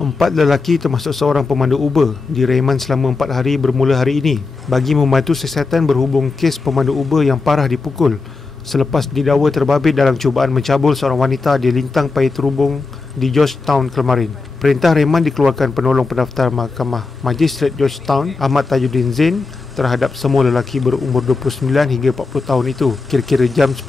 Empat lelaki termasuk seorang pemandu Uber direman selama empat hari bermula hari ini bagi membantu siasatan berhubung kes pemandu Uber yang parah dipukul selepas didakwa terbabit dalam cubaan mencabul seorang wanita di lintang payah terhubung di Georgetown kemarin. Perintah reman dikeluarkan penolong pendaftar Mahkamah Magistrate Georgetown Ahmad Tajuddin Zain terhadap semua lelaki berumur 29 hingga 40 tahun itu kira-kira jam 10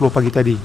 pagi tadi.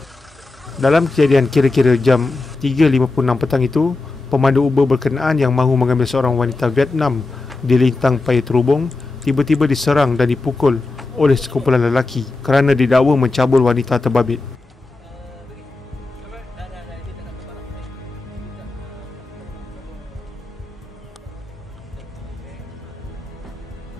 Dalam kejadian kira-kira jam 3.56 petang itu, pemandu Uber berkenaan yang mahu mengambil seorang wanita Vietnam di lintang payah terhubung tiba-tiba diserang dan dipukul oleh sekumpulan lelaki kerana didakwa mencabul wanita terbabit.